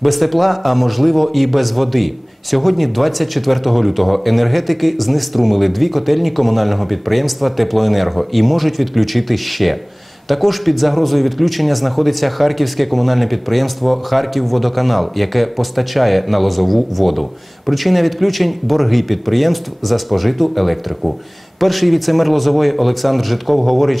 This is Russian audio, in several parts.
Без тепла, а можливо і без води. Сьогодні, 24 лютого, енергетики знеструмили дві котельні комунального підприємства Теплоенерго і можуть відключити ще. Також під загрозою відключення знаходиться харківське комунальне підприємство Харківводоканал, яке постачає на лозову воду. Причина відключень борги підприємств за спожиту електрику. Перший віцемер Лозової Олександр Житков говорить,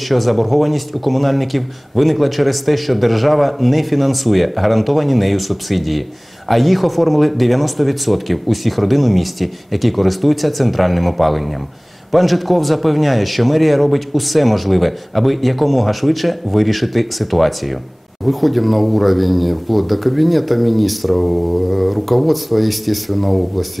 що заборгованість у комунальників виникла через те, що держава не фінансує гарантовані нею субсидії. А їх оформили 90% усіх родин у місті, які користуються центральним опаленням. Пан Житков запевняє, що мерія робить усе можливе, аби якомога швидше вирішити ситуацію. Выходим на уровень вплоть до кабинета министров, э, руководства, естественно, области.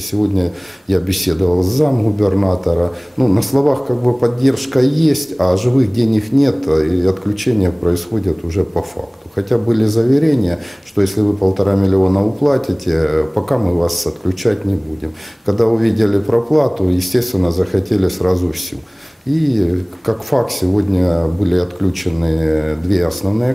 Сегодня я беседовал с замгубернатора. Ну, на словах как бы поддержка есть, а живых денег нет, и отключения происходят уже по факту. Хотя были заверения, что если вы полтора миллиона уплатите, э, пока мы вас отключать не будем. Когда увидели проплату, естественно, захотели сразу всю. И как факт сегодня были отключены две основные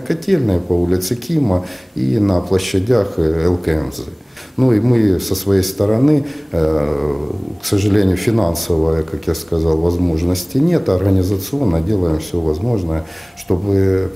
котельные по улице Кима и на площадях э, ЛКМЗ. Ну и мы со своей стороны, э, к сожалению, финансовой, как я сказал, возможности нет, организационно делаем все возможное, чтобы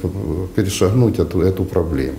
перешагнуть эту, эту проблему.